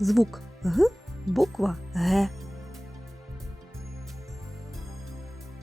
звук Г, буква Г.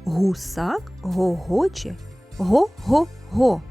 Гусак гогоче го-го-го.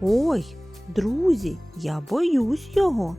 Ой, друзі, я боюсь його.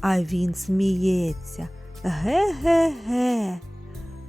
А він сміється. Ге-ге-ге.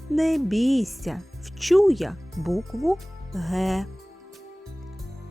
Не бійся, вчу я букву Г.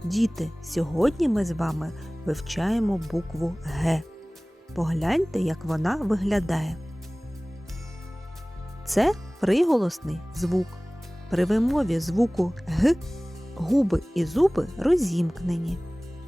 Діти, сьогодні ми з вами вивчаємо букву Г. Погляньте, як вона виглядає. Це приголосний звук. При вимові звуку Г губи і зуби розімкнені.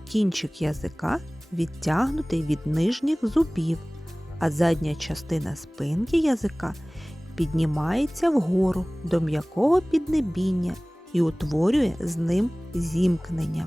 Кінчик язика відтягнутий від нижніх зубів, а задня частина спинки язика піднімається вгору до м'якого піднебіння і утворює з ним зімкнення.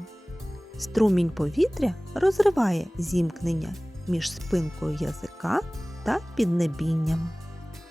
Струмінь повітря розриває зімкнення між спинкою язика та піднебінням.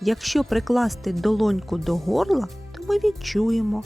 Якщо прикласти долоньку до горла, то ми відчуємо,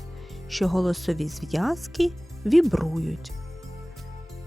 що голосові зв'язки вібрують.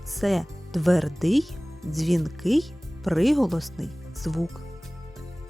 Це твердий, дзвінкий, приголосний звук.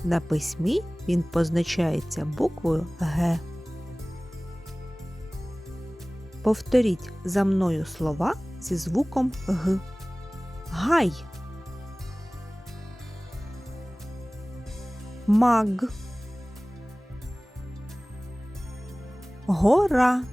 На письмі він позначається буквою Г. Повторіть за мною слова зі звуком Г. Гай. Маг. Гора.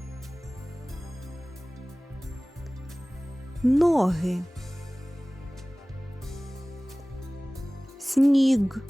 Ноги. Сніг.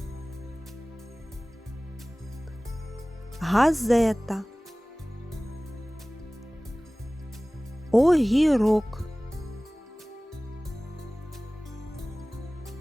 Газета. Огірок.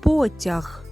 Потяг.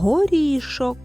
Горішок.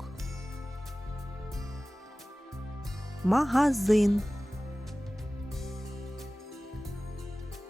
Магазин.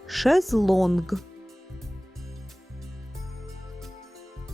Шезлонг.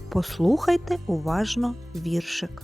Послухайте уважно віршик.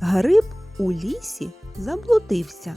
Гриб у лісі заблудився,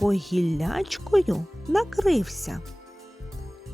бо гіллячкою накрився.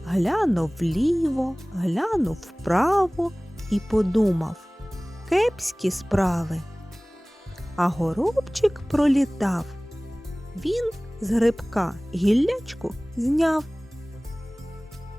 Глянув вліво, глянув вправо і подумав кепські справи. А горобчик пролітав. Він з грибка гіллячку зняв.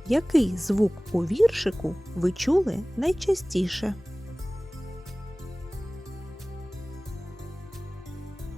Який звук у віршику ви чули найчастіше?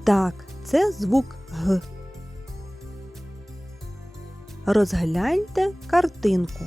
Так, це звук Г. Розгляньте картинку.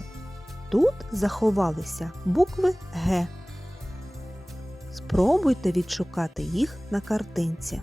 Тут заховалися букви Г. Спробуйте відшукати їх на картинці.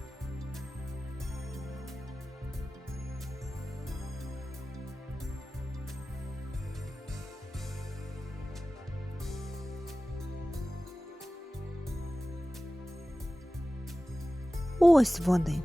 Ось вони.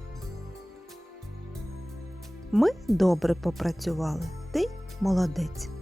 Ми добре попрацювали. Ти молодець.